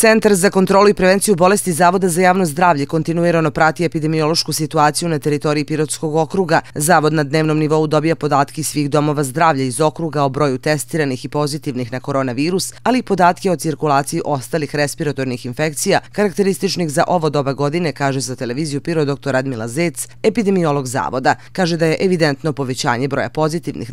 Centar za kontrolu i prevenciju bolesti Zavoda za javno zdravlje kontinuirano prati epidemiološku situaciju na teritoriji Pirotskog okruga. Zavod na dnevnom nivou dobija podatke svih domova zdravlja iz okruga o broju testiranih i pozitivnih na koronavirus, ali i podatke o cirkulaciji ostalih respiratornih infekcija, karakterističnih za ovo doba godine, kaže za televiziju Piro dr. Radmila Zec, epidemiolog Zavoda. Kaže da je evidentno povećanje broja pozitivnih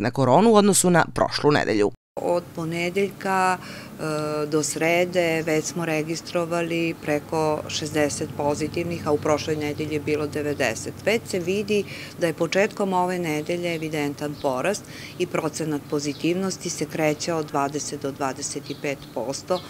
na koronu u odnosu na prošlu nedelju. Od ponedeljka e, do srede već smo registrovali preko 60 pozitivnih, a u prošloj nedelji je bilo 90. Već se vidi da je početkom ove nedelje evidentan porast i procenat pozitivnosti se kreće od 20 do 25 posto,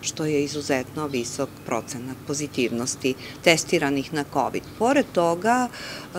što je izuzetno visok procenat pozitivnosti testiranih na COVID. Pored toga e,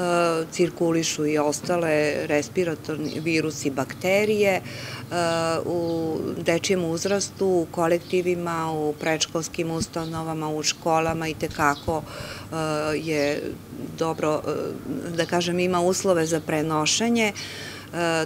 cirkulišu i ostale respiratorni virusi, bakterije e, u dečijem uzrastu, u kolektivima, u prečkolskim ustanovama, u školama i tekako e, je dobro, da kažem, ima uslove za prenošenje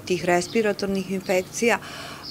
tih respiratornih infekcija,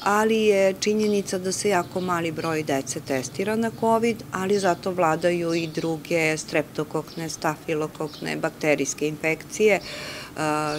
ali je činjenica da se jako mali broj dece testira na COVID, ali zato vladaju i druge streptokokne, stafilokokne, bakterijske infekcije,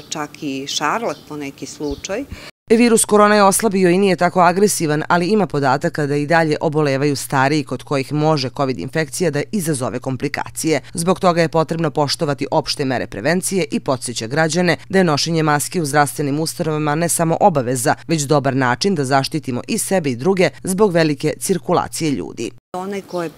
čak i šarlak po neki slučaj. Virus korona je oslabio i nije tako agresivan, ali ima podataka da i dalje obolevaju stariji kod kojih može COVID infekcija da izazove komplikacije. Zbog toga je potrebno poštovati opšte mere prevencije i podsjeća građane da je nošenje maske u zdravstvenim ustanovama ne samo obaveza, već dobar način da zaštitimo i sebe i druge zbog velike cirkulacije ljudi. Onaj ko je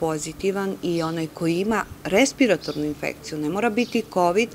pozitivan i onaj ko ima respiratornu infekciju, ne mora biti COVID,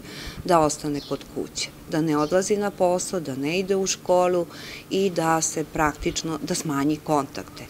da ostane kod kuće, da ne odlazi na posao, da ne ide u školu i da se praktično, da smanji kontakte. E,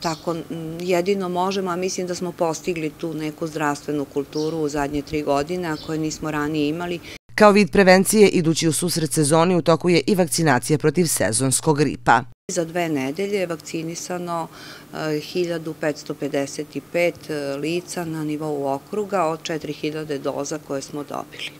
tako jedino možemo, a mislim da smo postigli tu neku zdravstvenu kulturu u zadnje tri godine, a koje nismo ranije imali. Kao vid prevencije, idući u susret sezoni, u toku je i vakcinacija protiv sezonskog gripa. Za dve nedelje je vakcinisano 1555 e, lica na nivou okruga od 4000 doza koje smo dobili.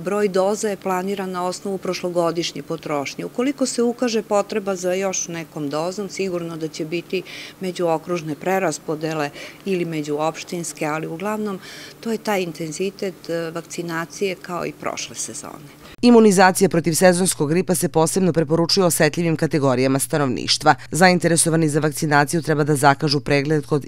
Broj doza je planiran na osnovu prošlogodišnje potrošnje. Ukoliko se ukaže potreba za još nekom dozom, sigurno da će biti međuokružne preraspodele ili međuopštinske, ali uglavnom to je taj intenzitet e, vakcinacije kao i prošle sezone. Imunizacija protiv sezonskog gripa se posebno preporučuje osetljivim kategorijama stanovništva. Zainteresovani za vakcinaciju treba da zakažu pregled kod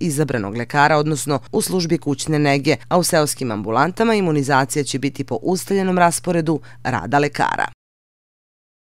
izabranog lekara, odnosno u službi kućne nege, a u seoskim ambulantama imunizacija će biti po ustaljenom rasporedu rada lekara.